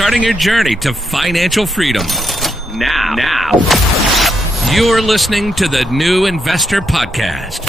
starting your journey to financial freedom. Now, now, you're listening to the New Investor Podcast.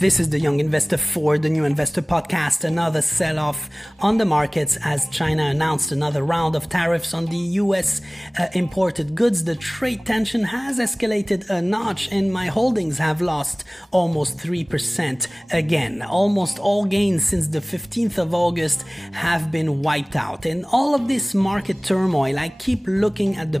This is the Young Investor for the New Investor Podcast. Another sell off on the markets as China announced another round of tariffs on the US uh, imported goods. The trade tension has escalated a notch, and my holdings have lost almost 3% again. Almost all gains since the 15th of August have been wiped out. In all of this market turmoil, I keep looking at the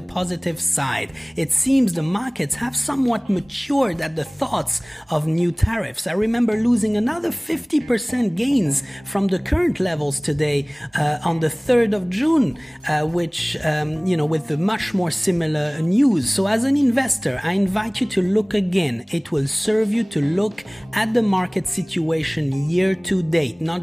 positive side. It seems the markets have somewhat matured at the thoughts of new tariffs. I remember losing another 50% gains from the current levels today uh, on the 3rd of June, uh, which, um, you know, with the much more similar news. So, as an investor, I invite you to look again. It will serve you to look at the market situation year to date, not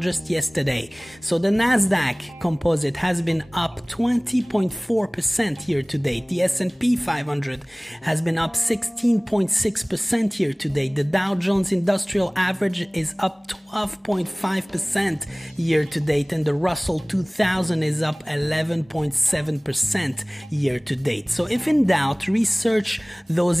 just yesterday. So, the NASDAQ composite has been up 20.4% year to date. The S&P 500 has been up 16.6% year to date. The Dow Jones Industrial average is up 12.5% year to date, and the Russell 2000 is up 11.7% year to date. So, if in doubt, research those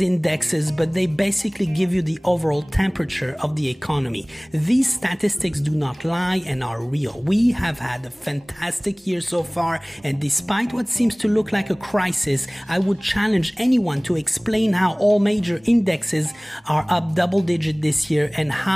indexes, but they basically give you the overall temperature of the economy. These statistics do not lie and are real. We have had a fantastic year so far, and despite what seems to look like a crisis, I would challenge anyone to explain how all major indexes are up double digit this year and how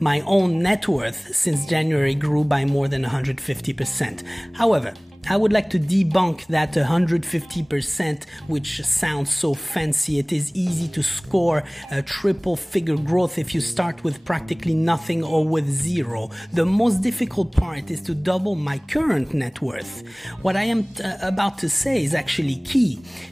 my own net worth since January grew by more than 150%. However, I would like to debunk that 150%, which sounds so fancy. It is easy to score a triple figure growth if you start with practically nothing or with zero. The most difficult part is to double my current net worth. What I am t- uh, about to say is actually key.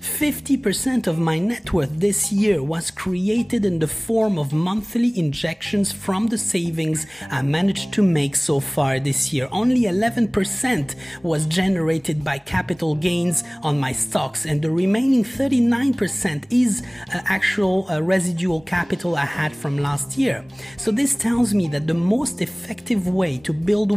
50% of my net worth this year was created in the form of monthly injections from the savings I managed to make so far this year. Only 11% was generated generated by capital gains on my stocks, and the remaining 39% is uh, actual uh, residual capital I had from last year. So, this tells me that the most effective way to build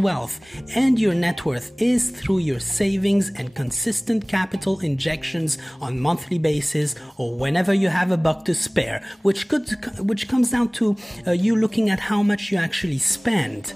wealth and your net worth is through your savings and consistent capital injections on monthly basis or whenever you have a buck to spare, which could which comes down to uh, you looking at how much you actually spend.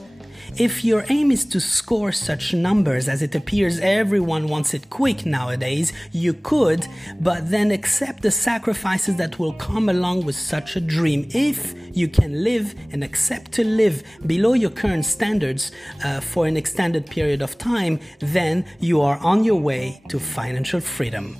If your aim is to score such numbers as it appears everyone wants it quick nowadays, you could, but then accept the sacrifices that will come along with such a dream. If you can live and accept to live below your current standards uh, for an extended period of time, then you are on your way to financial freedom.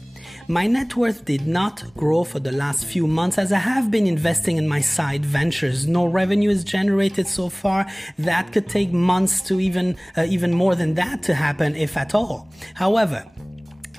My net worth did not grow for the last few months as I have been investing in my side ventures. No revenue is generated so far. That could take months to even uh, even more than that to happen if at all. However,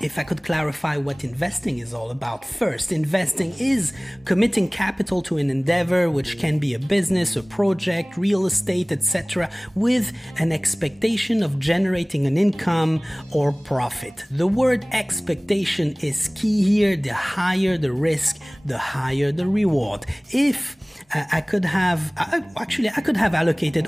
if I could clarify what investing is all about first, investing is committing capital to an endeavor, which can be a business, a project, real estate, etc., with an expectation of generating an income or profit. The word expectation is key here. The higher the risk, the higher the reward. If I could have, uh, actually, I could have allocated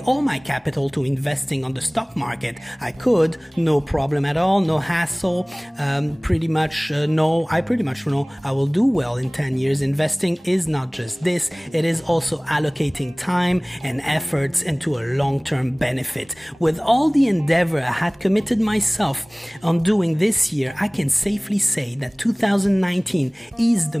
all my capital to investing on the stock market. I could, no problem at all, no hassle. Um, pretty much uh, I pretty much know I will do well in 10 years. Investing is not just this, it is also allocating time and efforts into a long term benefit. With all the endeavor I had committed myself on doing this year, I can safely say that 2019 is the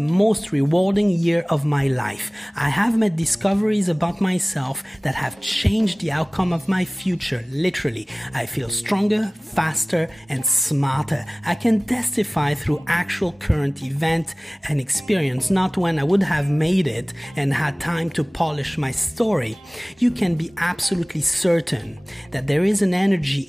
most rewarding year of my life. I have made discoveries about myself that have changed the outcome of my future, literally. I feel stronger, faster, and smarter. I can testify through actual current event and experience, not when I would have made it and had time to polish my story. You can be absolutely certain that there is an energy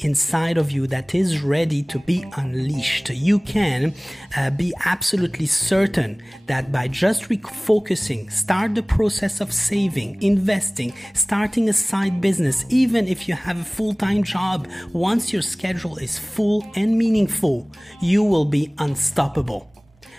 inside of you that is ready to be unleashed. You can uh, be absolutely certain that by just refocusing, start the process of saving, investing, starting a side business, even if you have a full time job, once your schedule is full and meaningful, you will be unstoppable.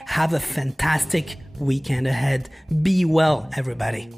Have a fantastic weekend ahead. Be well, everybody.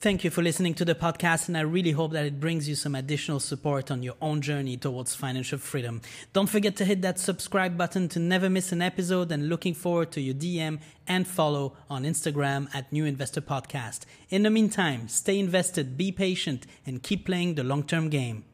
Thank you for listening to the podcast, and I really hope that it brings you some additional support on your own journey towards financial freedom. Don't forget to hit that subscribe button to never miss an episode, and looking forward to your DM and follow on Instagram at New Investor Podcast. In the meantime, stay invested, be patient, and keep playing the long term game.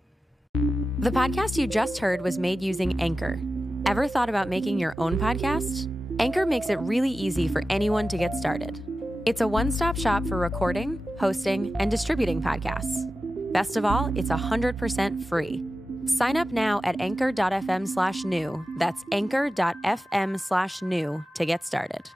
The podcast you just heard was made using Anchor. Ever thought about making your own podcast? Anchor makes it really easy for anyone to get started. It's a one stop shop for recording, hosting, and distributing podcasts. Best of all, it's 100% free. Sign up now at anchor.fm slash new. That's anchor.fm slash new to get started.